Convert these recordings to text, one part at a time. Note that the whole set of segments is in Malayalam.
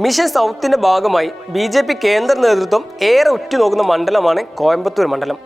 മിഷൻ സൗത്തിന്റെ ഭാഗമായി ബി ജെ പി കേന്ദ്ര നേതൃത്വം ഏറെ ഉറ്റുനോക്കുന്ന മണ്ഡലമാണ് കോയമ്പത്തൂർ മണ്ഡലം.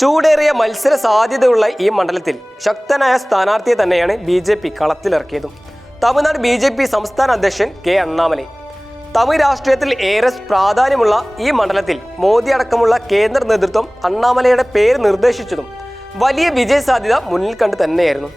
ചൂടേറിയ മത്സര സാധ്യതയുള്ള ഈ മണ്ഡലത്തിൽ ശക്തനായ സ്ഥാനാർത്ഥിയെ തന്നെയാണ് ബി ജെ പി കളത്തിലിറക്കിയതും. തമിഴ്നാട് ബി ജെ പി സംസ്ഥാന അധ്യക്ഷൻ കെ അണ്ണാമലൈ. തമിഴ് രാഷ്ട്രീയത്തിൽ ഏറെ പ്രാധാന്യമുള്ള ഈ മണ്ഡലത്തിൽ മോദി അടക്കമുള്ള കേന്ദ്ര നേതൃത്വം അണ്ണാമലയുടെ പേര് നിർദ്ദേശിച്ചതും വലിയ വിജയ സാധ്യത മുന്നിൽ കണ്ട് തന്നെയായിരുന്നു.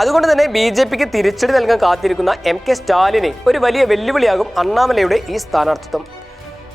അതുകൊണ്ട് തന്നെ ബി ജെ പിക്ക് തിരിച്ചടി നൽകാൻ കാത്തിരിക്കുന്ന എം കെ സ്റ്റാലിന് ഒരു വലിയ വെല്ലുവിളിയാകും അണ്ണാമലയുടെ ഈ സ്ഥാനാർത്ഥിത്വം.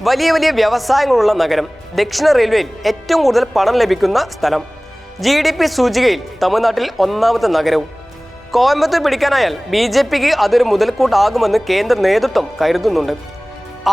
വലിയ വലിയ വ്യവസായങ്ങളുള്ള നഗരം ദക്ഷിണ റെയിൽവേയിൽ ഏറ്റവും കൂടുതൽ പണം ലഭിക്കുന്ന സ്ഥലം ജി ഡി പി സൂചികയിൽ തമിഴ്നാട്ടിൽ ഒന്നാമത്തെ നഗരവും. കോയമ്പത്തൂർ പിടിക്കാനായാൽ ബി ജെ പിക്ക് അതൊരു മുതൽക്കൂട്ടാകുമെന്ന് കേന്ദ്ര നേതൃത്വം കരുതുന്നുണ്ട്.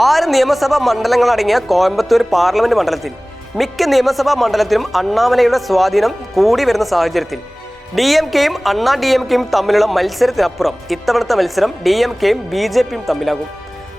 ആറ് നിയമസഭാ മണ്ഡലങ്ങളടങ്ങിയ കോയമ്പത്തൂർ പാർലമെന്റ് മണ്ഡലത്തിൽ മിക്ക നിയമസഭാ മണ്ഡലത്തിലും അണ്ണാമലയുടെ സ്വാധീനം കൂടി വരുന്ന സാഹചര്യത്തിൽ ഡി എം കെയും അണ്ണാ ഡി എം കെയും തമ്മിലുള്ള മത്സരത്തിനപ്പുറം ഇത്തവണത്തെ മത്സരം ഡി എം കെയും ബി ജെ പിയും തമ്മിലാകും.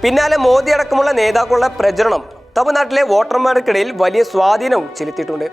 പിന്നാലെ മോദി അടക്കമുള്ള നേതാക്കളുടെ പ്രചരണം തമിഴ്നാട്ടിലെ വോട്ടർമാർക്കിടയിൽ വലിയ സ്വാധീനവും ചെലുത്തിയിട്ടുണ്ട്.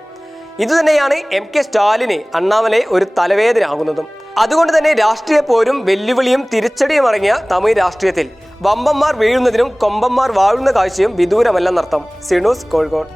ഇതുതന്നെയാണ് എം കെ സ്റ്റാലിന് അണ്ണാമലെ ഒരു തലവേദന ആകുന്നതും. അതുകൊണ്ട് തന്നെ രാഷ്ട്രീയ പോരും വെല്ലുവിളിയും തിരിച്ചടിയും അടങ്ങിയ തമിഴ് രാഷ്ട്രീയത്തിൽ വമ്പന്മാർ വീഴുന്നതിനും കൊമ്പന്മാർ വാഴുന്ന കാഴ്ചയും വിദൂരമല്ലെന്നർത്ഥം. സിണൂസ് കോഴിക്കോട്.